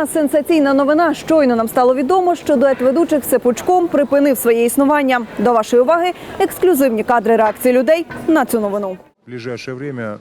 Головна сенсаційна новина. Щойно нам стало відомо, що дует ведучих Сипучком припинив своє існування. До вашої уваги ексклюзивні кадри реакції людей на цю новину. В ближайшее время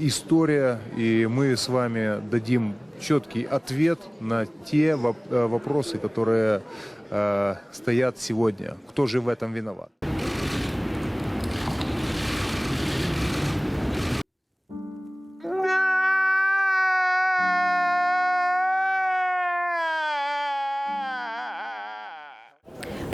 история, и мы с вами дадим четкий ответ на те воп- э, вопросы, которые э, стоят сегодня. Кто же в этом виноват?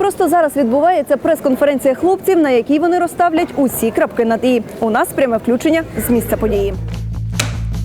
Просто зараз відбувається прес-конференція хлопців, на якій вони розставлять усі крапки над і. У нас пряме включення з місця події.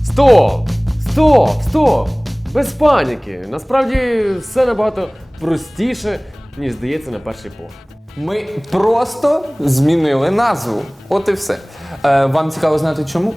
Стоп! Стоп! Стоп! Без паніки. Насправді все набагато простіше, ніж здається на перший погляд. Ми просто змінили назву. От і все. Е, вам цікаво знати чому?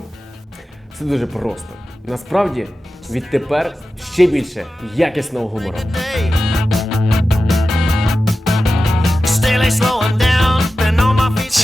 Це дуже просто. Насправді, відтепер ще більше якісного гумору.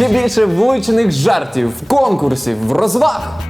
Ще більше влучених жартів, конкурсів, розваг.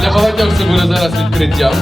Для багатьох це буде зараз відкриттям.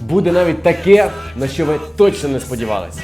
Буде навіть таке, на що ви точно не сподівалися.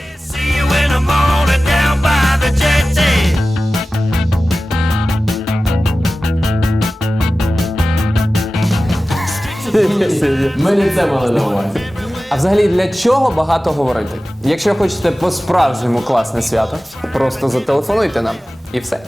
Ми не це мали на увазі. А взагалі для чого багато говорити? Якщо хочете по-справжньому класне свято, просто зателефонуйте нам і все.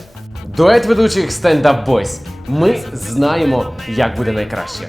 Дует ведучих Stand Up Boys. Ми знаємо, як буде найкраще.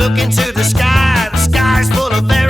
Look into the sky, the sky's full of arrows.